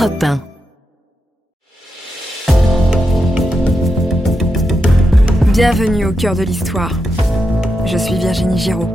Europe 1. Bienvenue au cœur de l'histoire. Je suis Virginie Giraud.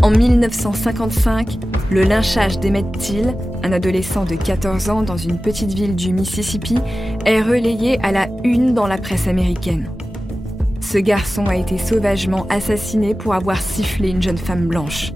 En 1955, le lynchage d'Emmett Till, un adolescent de 14 ans dans une petite ville du Mississippi, est relayé à la une dans la presse américaine. Ce garçon a été sauvagement assassiné pour avoir sifflé une jeune femme blanche.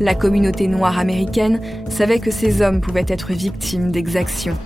La communauté noire américaine savait que ces hommes pouvaient être victimes d'exactions.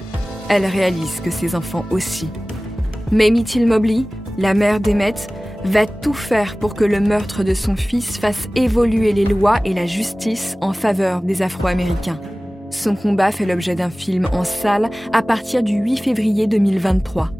Elle réalise que ses enfants aussi. Mamie Till Mobley, la mère d'Emmett, va tout faire pour que le meurtre de son fils fasse évoluer les lois et la justice en faveur des Afro-Américains. Son combat fait l'objet d'un film en salle à partir du 8 février 2023.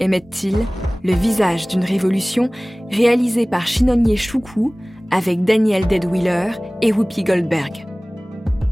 Emmett Till, le visage d'une révolution, réalisé par Shinonye Shuku, avec Daniel Deadwheeler et Whoopi Goldberg.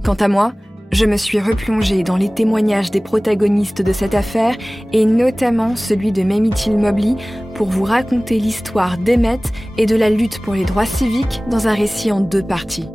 Quant à moi, je me suis replongée dans les témoignages des protagonistes de cette affaire et notamment celui de Mamie Till Mobley pour vous raconter l'histoire d'Emmett et de la lutte pour les droits civiques dans un récit en deux parties.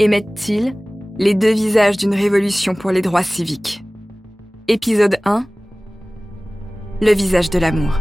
Emmett Till, les deux visages d'une révolution pour les droits civiques. Épisode 1 Le visage de l'amour.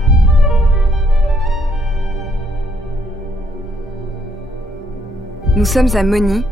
Nous sommes à Moni,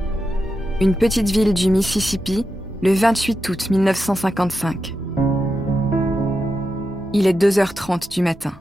une petite ville du Mississippi, le 28 août 1955. Il est 2h30 du matin.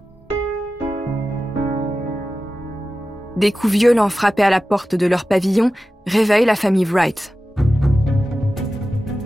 Des coups violents frappés à la porte de leur pavillon réveillent la famille Wright.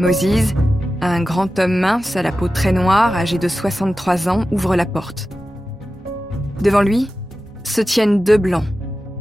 Moses, un grand homme mince à la peau très noire, âgé de 63 ans, ouvre la porte. Devant lui se tiennent deux blancs,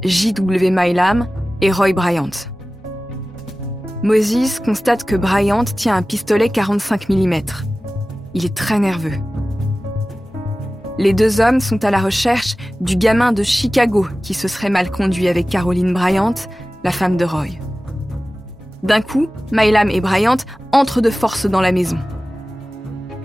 J.W. Milam et Roy Bryant. Moses constate que Bryant tient un pistolet 45 mm. Il est très nerveux. Les deux hommes sont à la recherche du gamin de Chicago qui se serait mal conduit avec Caroline Bryant, la femme de Roy. D'un coup, Mylam et Bryant entrent de force dans la maison.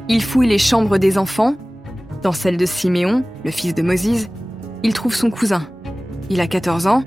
Ils fouillent les chambres des enfants. Dans celle de Siméon, le fils de Moses, ils trouvent son cousin. Il a 14 ans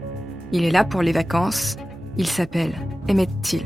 il est là pour les vacances. Il s'appelle Emmett Till.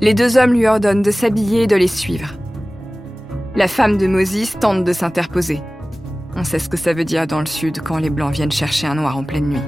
Les deux hommes lui ordonnent de s'habiller et de les suivre. La femme de Moses tente de s'interposer. On sait ce que ça veut dire dans le sud quand les blancs viennent chercher un noir en pleine nuit.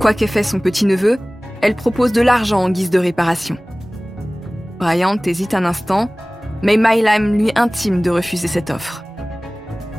Quoi qu'ait fait son petit-neveu, elle propose de l'argent en guise de réparation. Bryant hésite un instant, mais Mylam lui intime de refuser cette offre.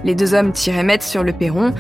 Les deux hommes tirent Emmett sur le perron.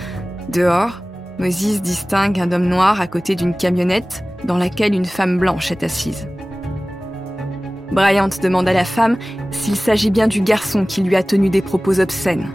Dehors, Moses distingue un homme noir à côté d'une camionnette dans laquelle une femme blanche est assise. Bryant demande à la femme s'il s'agit bien du garçon qui lui a tenu des propos obscènes.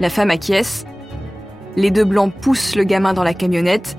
La femme acquiesce. Les deux blancs poussent le gamin dans la camionnette.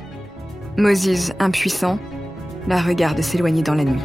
Moses, impuissant, la regarde s'éloigner dans la nuit.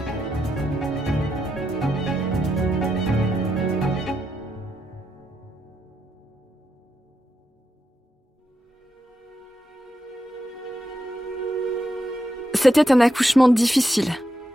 C'était un accouchement difficile.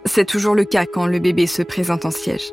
C'est toujours le cas quand le bébé se présente en siège.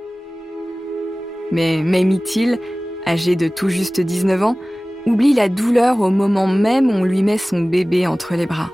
Mais Mamie Till, âgée de tout juste 19 ans, oublie la douleur au moment même où on lui met son bébé entre les bras.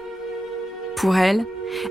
Pour elle,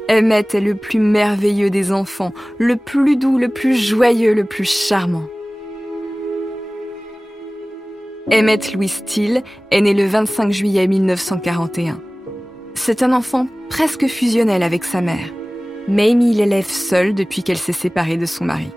Emmett est le plus merveilleux des enfants, le plus doux, le plus joyeux, le plus charmant. Emmett Louis Till est né le 25 juillet 1941. C'est un enfant presque fusionnel avec sa mère. Mamie l'élève seule depuis qu'elle s'est séparée de son mari.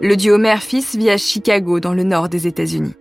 Le duo mère-fils vit à Chicago, dans le nord des États-Unis.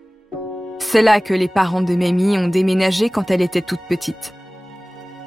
C'est là que les parents de Mamie ont déménagé quand elle était toute petite.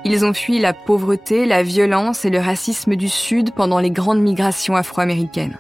Ils ont fui la pauvreté, la violence et le racisme du Sud pendant les grandes migrations afro-américaines.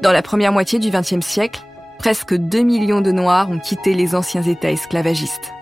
Dans la première moitié du XXe siècle, presque 2 millions de Noirs ont quitté les anciens États esclavagistes.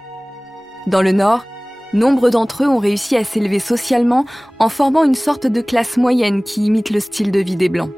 Dans le Nord, Nombre d'entre eux ont réussi à s'élever socialement en formant une sorte de classe moyenne qui imite le style de vie des Blancs.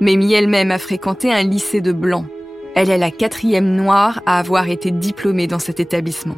Mamie elle-même a fréquenté un lycée de Blancs. Elle est la quatrième noire à avoir été diplômée dans cet établissement.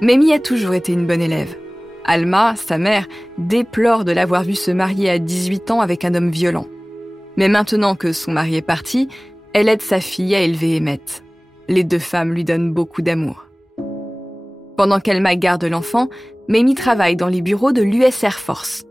Mamie a toujours été une bonne élève. Alma, sa mère, déplore de l'avoir vue se marier à 18 ans avec un homme violent. Mais maintenant que son mari est parti, elle aide sa fille à élever Emmett. Les deux femmes lui donnent beaucoup d'amour. Pendant qu'Elma garde l'enfant, Mamie travaille dans les bureaux de l'US Air Force.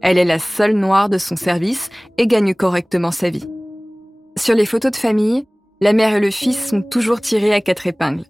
Elle est la seule noire de son service et gagne correctement sa vie. Sur les photos de famille, la mère et le fils sont toujours tirés à quatre épingles.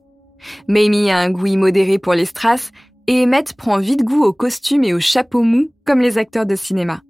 Mamie a un goût immodéré pour les strass et Emmett prend vite goût aux costumes et aux chapeaux mous comme les acteurs de cinéma.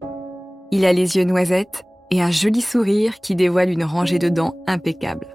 Il a les yeux noisettes et un joli sourire qui dévoile une rangée de dents impeccable.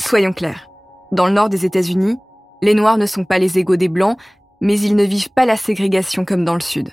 Soyons clairs, dans le nord des États-Unis, les Noirs ne sont pas les égaux des Blancs, mais ils ne vivent pas la ségrégation comme dans le Sud.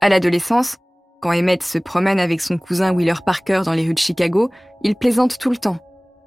À l'adolescence, quand Emmett se promène avec son cousin Wheeler Parker dans les rues de Chicago, il plaisante tout le temps.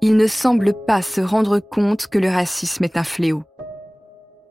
Il ne semble pas se rendre compte que le racisme est un fléau.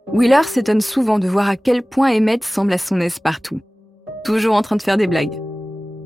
Wheeler s'étonne souvent de voir à quel point Emmett semble à son aise partout, toujours en train de faire des blagues.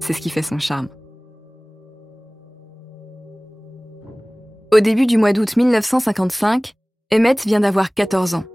C'est ce qui fait son charme. Au début du mois d'août 1955, Emmett vient d'avoir 14 ans.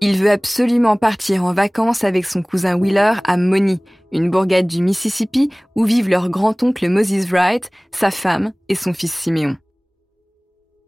Il veut absolument partir en vacances avec son cousin Wheeler à Money, une bourgade du Mississippi où vivent leur grand-oncle Moses Wright, sa femme et son fils Siméon.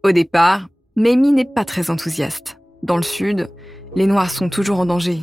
Au départ, Mamie n'est pas très enthousiaste. Dans le sud, les Noirs sont toujours en danger.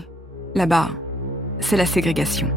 Là-bas, c'est la ségrégation.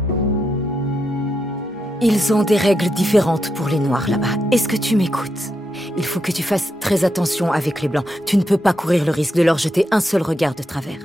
Ils ont des règles différentes pour les Noirs là-bas. Est-ce que tu m'écoutes? Il faut que tu fasses très attention avec les Blancs. Tu ne peux pas courir le risque de leur jeter un seul regard de travers.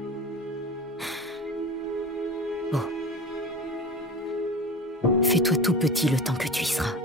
Fais-toi tout petit le temps que tu y seras.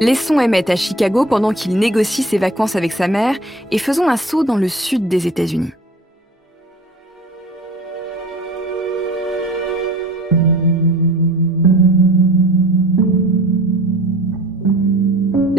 Laissons Emmett à Chicago pendant qu'il négocie ses vacances avec sa mère et faisons un saut dans le sud des États-Unis.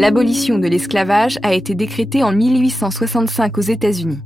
L'abolition de l'esclavage a été décrétée en 1865 aux États-Unis.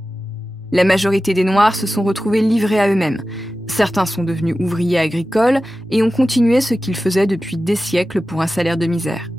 La majorité des Noirs se sont retrouvés livrés à eux-mêmes, Certains sont devenus ouvriers agricoles et ont continué ce qu'ils faisaient depuis des siècles pour un salaire de misère.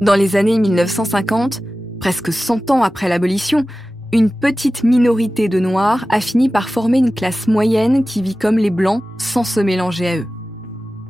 Dans les années 1950, presque 100 ans après l'abolition, une petite minorité de Noirs a fini par former une classe moyenne qui vit comme les Blancs sans se mélanger à eux.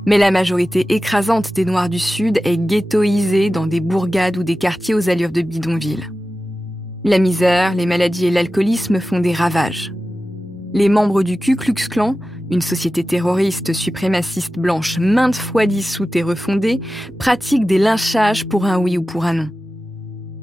Mais la majorité écrasante des Noirs du Sud est ghettoisée dans des bourgades ou des quartiers aux allures de bidonville. La misère, les maladies et l'alcoolisme font des ravages les membres du Ku Klux Klan, une société terroriste suprémaciste blanche maintes fois dissoute et refondée, pratiquent des lynchages pour un oui ou pour un non.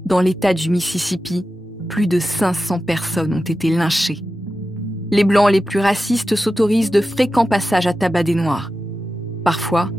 Dans l'État du Mississippi, plus de 500 personnes ont été lynchées. Les Blancs les plus racistes s'autorisent de fréquents passages à tabac des Noirs. Parfois,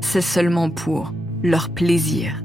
c'est seulement pour leur plaisir.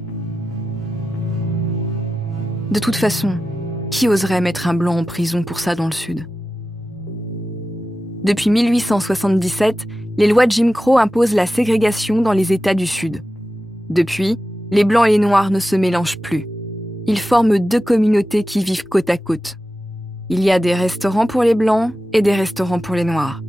De toute façon, qui oserait mettre un Blanc en prison pour ça dans le Sud? Depuis 1877, les lois de Jim Crow imposent la ségrégation dans les États du Sud. Depuis, les Blancs et les Noirs ne se mélangent plus. Ils forment deux communautés qui vivent côte à côte. Il y a des restaurants pour les Blancs et des restaurants pour les Noirs.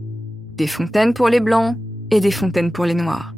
Des fontaines pour les Blancs et des fontaines pour les Noirs.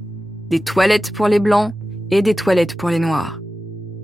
Des toilettes pour les Blancs et des toilettes pour les Noirs.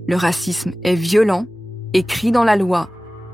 Le racisme est violent, écrit dans la loi,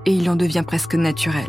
et il en devient presque naturel.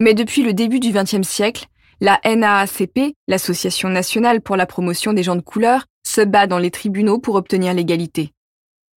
Mais depuis le début du XXe siècle, la NAACP, l'Association nationale pour la promotion des gens de couleur, se bat dans les tribunaux pour obtenir l'égalité.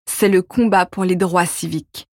C'est le combat pour les droits civiques.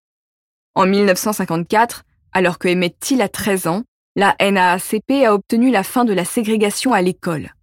En 1954, alors que Emmett Till a 13 ans, la NAACP a obtenu la fin de la ségrégation à l'école.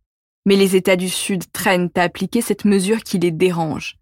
Mais les États du Sud traînent à appliquer cette mesure qui les dérange.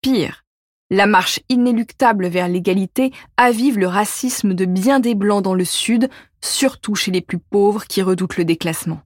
Pire, la marche inéluctable vers l'égalité avive le racisme de bien des Blancs dans le Sud, surtout chez les plus pauvres qui redoutent le déclassement.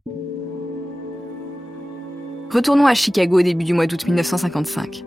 Retournons à Chicago au début du mois d'août 1955.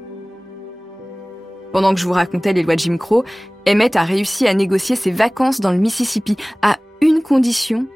Pendant que je vous racontais les lois de Jim Crow, Emmett a réussi à négocier ses vacances dans le Mississippi à une condition,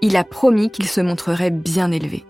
il a promis qu'il se montrerait bien élevé.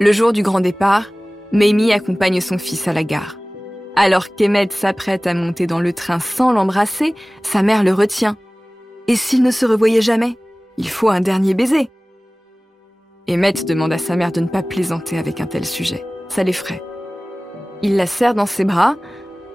Le jour du grand départ, Mamie accompagne son fils à la gare. Alors qu'Emmett s'apprête à monter dans le train sans l'embrasser, sa mère le retient. Et s'ils ne se revoyaient jamais Il faut un dernier baiser. Emmett demande à sa mère de ne pas plaisanter avec un tel sujet. Ça l'effraie. Il la serre dans ses bras,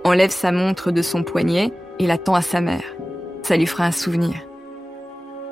enlève sa montre de son poignet et la tend à sa mère. Ça lui fera un souvenir.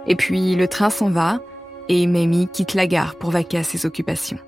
Et puis le train s'en va et Mamie quitte la gare pour vaquer à ses occupations.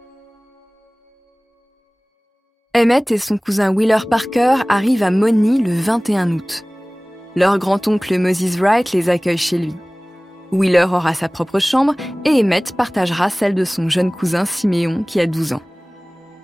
Emmett et son cousin Wheeler Parker arrivent à Moni le 21 août. Leur grand-oncle Moses Wright les accueille chez lui. Wheeler aura sa propre chambre et Emmett partagera celle de son jeune cousin Siméon qui a 12 ans.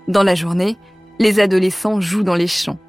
Dans la journée, les adolescents jouent dans les champs.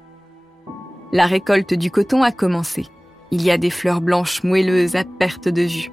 La récolte du coton a commencé. Il y a des fleurs blanches moelleuses à perte de vue.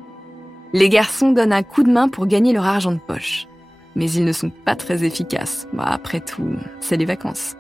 Les garçons donnent un coup de main pour gagner leur argent de poche. Mais ils ne sont pas très efficaces. Bah, après tout, c'est les vacances.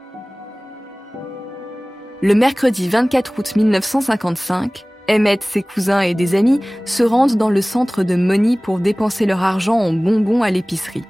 Le mercredi 24 août 1955, Emmett, ses cousins et des amis se rendent dans le centre de Money pour dépenser leur argent en bonbons à l'épicerie.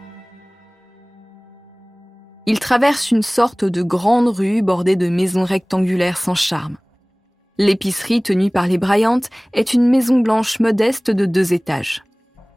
Ils traversent une sorte de grande rue bordée de maisons rectangulaires sans charme. L'épicerie tenue par les Bryant est une maison blanche modeste de deux étages.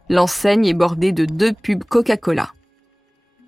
L'enseigne est bordée de deux pubs Coca-Cola.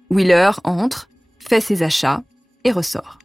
Wheeler entre, fait ses achats et ressort.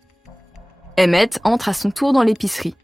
Emmett entre à son tour dans l'épicerie.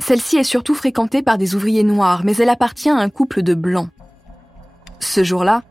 Celle-ci est surtout fréquentée par des ouvriers noirs, mais elle appartient à un couple de blancs. Ce jour-là,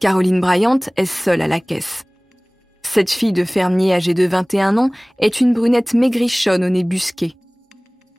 Caroline Bryant est seule à la caisse. Cette fille de fermier âgée de 21 ans est une brunette maigrichonne au nez busqué.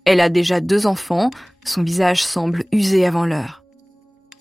Elle a déjà deux enfants, son visage semble usé avant l'heure.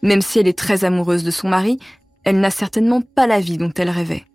Même si elle est très amoureuse de son mari, elle n'a certainement pas la vie dont elle rêvait.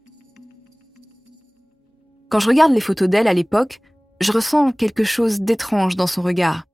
Quand je regarde les photos d'elle à l'époque, je ressens quelque chose d'étrange dans son regard,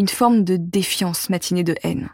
une forme de défiance matinée de haine.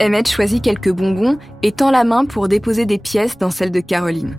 Emmett choisit quelques bonbons et tend la main pour déposer des pièces dans celle de Caroline.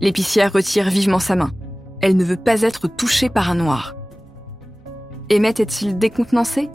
L'épicière retire vivement sa main. Elle ne veut pas être touchée par un noir. Emmett est-il décontenancé?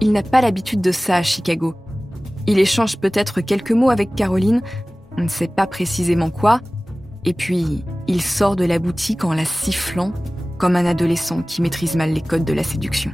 Il n'a pas l'habitude de ça à Chicago. Il échange peut-être quelques mots avec Caroline, on ne sait pas précisément quoi, et puis il sort de la boutique en la sifflant comme un adolescent qui maîtrise mal les codes de la séduction.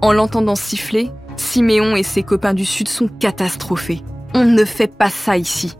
En l'entendant siffler, Siméon et ses copains du Sud sont catastrophés. On ne fait pas ça ici.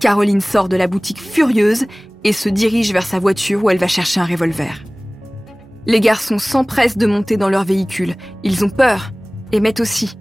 Caroline sort de la boutique furieuse et se dirige vers sa voiture où elle va chercher un revolver. Les garçons s'empressent de monter dans leur véhicule. Ils ont peur. Emmett aussi.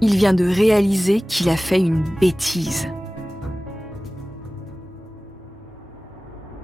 Il vient de réaliser qu'il a fait une bêtise.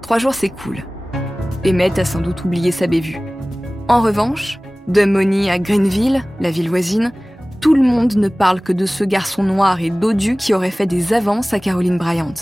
Trois jours s'écoulent. Emmett a sans doute oublié sa bévue. En revanche, de Money à Greenville, la ville voisine, tout le monde ne parle que de ce garçon noir et dodu qui aurait fait des avances à Caroline Bryant.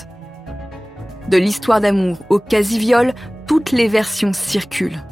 De l'histoire d'amour au quasi-viol, toutes les versions circulent.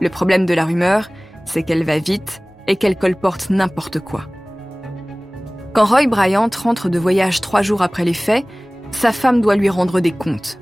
Le problème de la rumeur, c'est qu'elle va vite et qu'elle colporte n'importe quoi. Quand Roy Bryant rentre de voyage trois jours après les faits, sa femme doit lui rendre des comptes.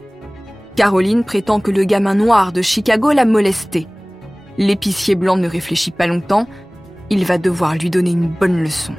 Caroline prétend que le gamin noir de Chicago l'a molesté L'épicier blanc ne réfléchit pas longtemps, il va devoir lui donner une bonne leçon.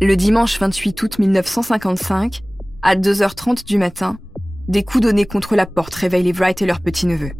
Le dimanche 28 août 1955, à 2h30 du matin, des coups donnés contre la porte réveillent les Wright et leur petit-neveu.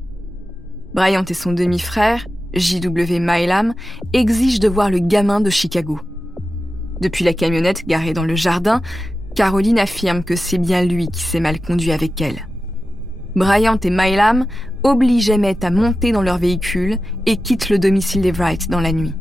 Bryant et son demi-frère, J.W. Milam, exigent de voir le gamin de Chicago. Depuis la camionnette garée dans le jardin, Caroline affirme que c'est bien lui qui s'est mal conduit avec elle. Bryant et Mylam obligent Emmett à monter dans leur véhicule et quittent le domicile des Wright dans la nuit.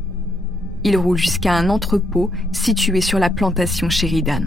Ils roulent jusqu'à un entrepôt situé sur la plantation Sheridan.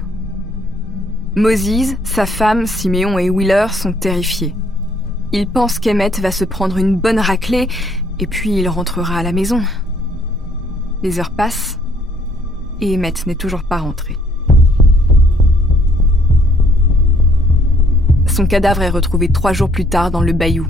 Moses, sa femme, Siméon et Wheeler sont terrifiés. Ils pensent qu'Emmett va se prendre une bonne raclée et puis il rentrera à la maison. Les heures passent et Emmett n'est toujours pas rentré. Son cadavre est retrouvé trois jours plus tard dans le bayou.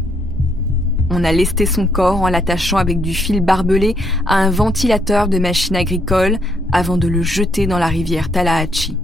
On a lesté son corps en l'attachant avec du fil barbelé à un ventilateur de machine agricole avant de le jeter dans la rivière Tallahatchie.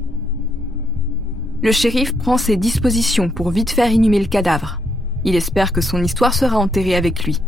Le shérif prend ses dispositions pour vite faire inhumer le cadavre. Il espère que son histoire sera enterrée avec lui.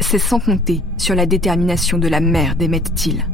C'est sans compter sur la détermination de la mère d'Emmett Till.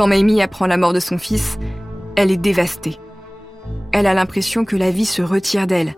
Quand Mamie apprend la mort de son fils, elle est dévastée. Elle a l'impression que la vie se retire d'elle.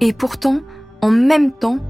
Et pourtant, en même temps,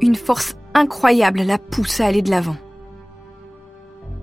une force incroyable la pousse à aller de l'avant.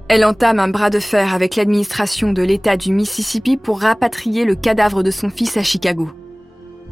Elle entame un bras de fer avec l'administration de l'État du Mississippi pour rapatrier le cadavre de son fils à Chicago.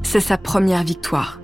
C'est sa première victoire.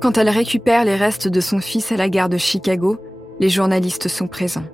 Quand elle récupère les restes de son fils à la gare de Chicago, les journalistes sont présents.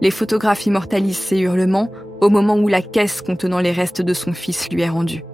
Les photographes immortalisent ses hurlements au moment où la caisse contenant les restes de son fils lui est rendue.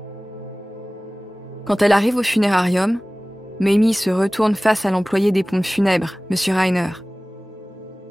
Quand elle arrive au funérarium, Mamie se retourne face à l'employé des pompes funèbres, M. Reiner.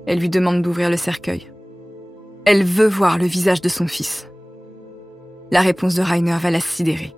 Elle lui demande d'ouvrir le cercueil. Elle veut voir le visage de son fils. La réponse de Reiner va la sidérer.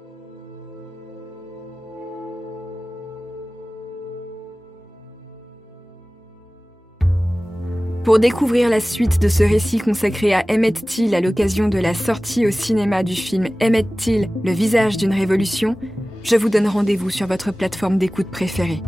Pour découvrir la suite de ce récit consacré à Emmett Till à l'occasion de la sortie au cinéma du film Emmett Till, Le visage d'une révolution, je vous donne rendez-vous sur votre plateforme d'écoute préférée.